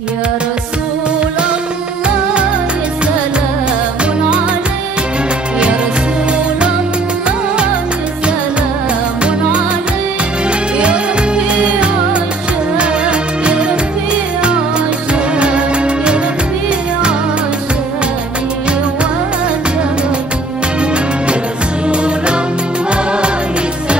Your